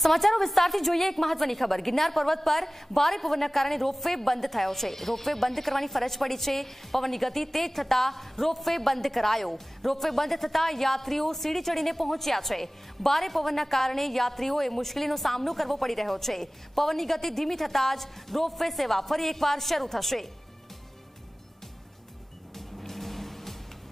સમાચારો વિસ્તારથી જોઈએ એક મહત્વની ખબર. ગિરનાર પર્વત પર ભારે પવનના કારણે રોપવે બંધ થયો છે. રોપવે બંધ કરવાની ફરજ પડી છે. પવનની ગતિ તેજ થતા રોપવે બંધ કરાયો. રોપવે બંધ થતા યાત્રીઓ સીડી ચડીને પહોંચ્યા છે. ભારે પવનના કારણે યાત્રીઓએ મુશ્કેલીનો સામનો કરવો પડી રહ્યો છે. પવનની ગતિ ધીમી થતા જ રોપવે સેવા ફરી એકવાર શરૂ થશે.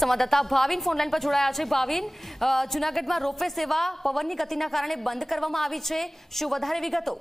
સંવાદદાતા ભાવિન ફોનલાઈન પર જોડાયા છે. ભાવિન જુનાગઢમાં રોપવે સેવા પવનની ગતિના કારણે બંધ કરવામાં આવી છે. શું વધારે વિગતો?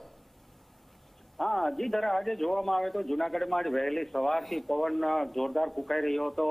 હા, જી ધરા આજે જોવામાં આવે તો જુનાગઢમાં જ વહેલી સવારથી પવન જોરદાર ફૂંકાઈ રહ્યો હતો.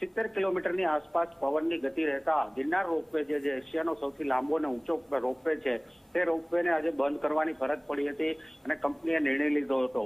સિત્તેર કિલોમીટરની આસપાસ પવનની ગતિ રહેતા ગિરનાર રોપવે જે એશિયાનો સૌથી લાંબો અને ઊંચો રોપવે છે, તે રોપવેને આજે બંધ કરવાની ફરજ પડી હતી અને કંપનીએ નિર્ણય લીધો હતો.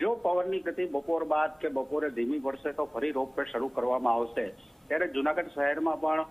જો પવનની ગતિ બપોર બાદ કે બપોરે ધીમી પડશે તો ફરી રોપવે શરૂ કરવામાં આવશે. ત્યારે જુનાગઢ શહેરમાં પણ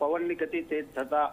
પવનની ગતિ તેજ થતા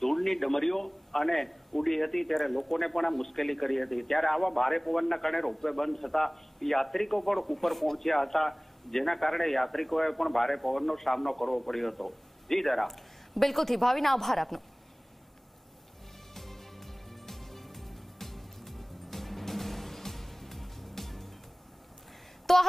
ધૂળની ડમરીઓ અને ઉડી હતી ત્યારે લોકોને પણ મુશ્કેલી કરી હતી. ત્યારે આવા ભારે પવનના કારણે રોપવે બંધ થતા યાત્રિકો પણ ઉપર પહોંચ્યા હતા, જેના કારણે યાત્રિકોએ પણ ભારે પવનનો સામનો કરવો પડ્યો હતો. જી દરા બિલકુલથી ભાવિના આભાર આપનો.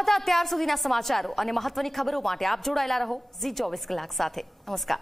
હતા ત્યાર સુધીના સમાચારો અને મહત્વની ખબરો માટે આપ જોડાયેલા રહો ઝી ચોવીસ કલાક સાથે. નમસ્કાર.